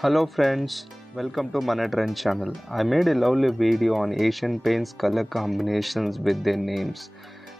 Hello friends, welcome to Mana channel. I made a lovely video on Asian Paints color combinations with their names.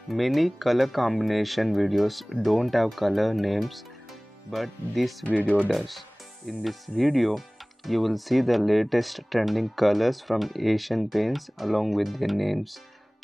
Many color combination videos don't have color names, but this video does. In this video, you will see the latest trending colors from Asian Paints along with their names.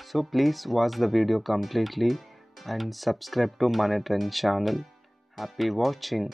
So please watch the video completely and subscribe to Mana channel. Happy watching!